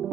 แ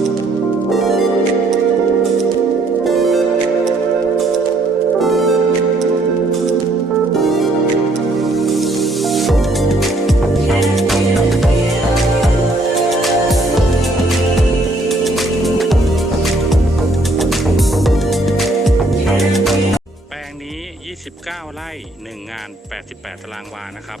9 ไร่ 1 งาน 88 ตารางวานะครับ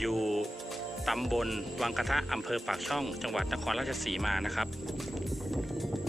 อยู่ตำบลวังกระทะอำเภอปากช่อง จังหวัดนครราชสีมานะครับ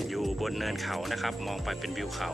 อยู่บนเนินเขานะครับ มองไปเป็นวิวเขา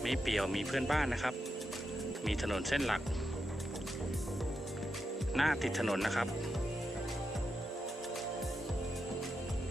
ไม่เปี่ยวมีเพื่อนบ้านนะครับ มีถนนเส้นหลัก หน้าติดถนนนะครับ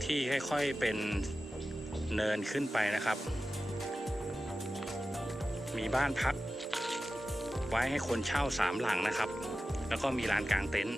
ที่ค่อยๆเป็นเนินขึ้นไปนะครับ มีบ้านพัก ไว้ให้คนเช่าสามหลังนะครับ แล้วก็มีลานกลางเต็นท์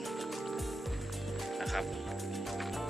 นะครับ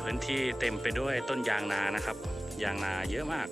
พื้นที่เต็มไปด้วยต้นยางนานะครับ ยางนาเยอะมาก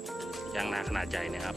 ยางนาขนาดใหญ่เนะครับ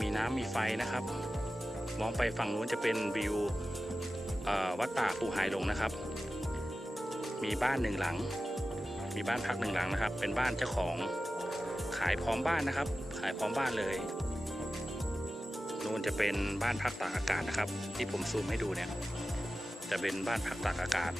มีน้ำมีไฟนะครับ มองไปฝั่งนู้นจะเป็นวิววัดป่าปูหายหลงนะครับ มีบ้านหนึ่งหลัง มีบ้านพักหนึ่งหลังนะครับ เป็นบ้านเจ้าของขายพร้อมบ้านนะครับ ขายพร้อมบ้านเลย นจะเป็นบ้านพักตากอากาศนะครับ ที่ผมซูมให้ดูเนี่ยจะเป็นบ้านพักตากอากาศ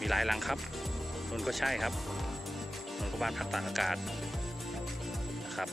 มีหลายหลังครับนู่นก็ใช่ครับนู่นก็บ้านพักตากอากาศนะครับ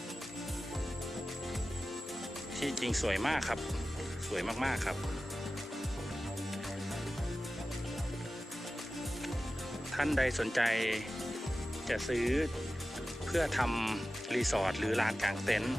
ที่จริงสวยมากครับ สวยมากๆครับ ท่านใดสนใจจะซื้อเพื่อทำรีสอร์ทหรือลานกลางเต็นท์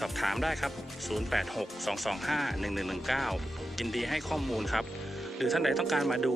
สอบถามได้ครับ 0862251119 ยินดีให้ข้อมูลครับ หรือท่านใดต้องการมาดู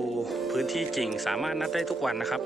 พื้นที่จริงสามารถนัดได้ทุกวันนะครับ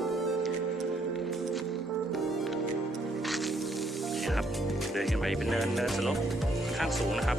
นี่ครับเดินขึ้นไปเป็นเนินเนินสลบข้างสูงนะครับ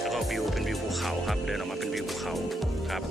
แล้วก็วิวเป็นวิวภูเขาครับ เดินออกมาเป็นวิวภูเขาครับ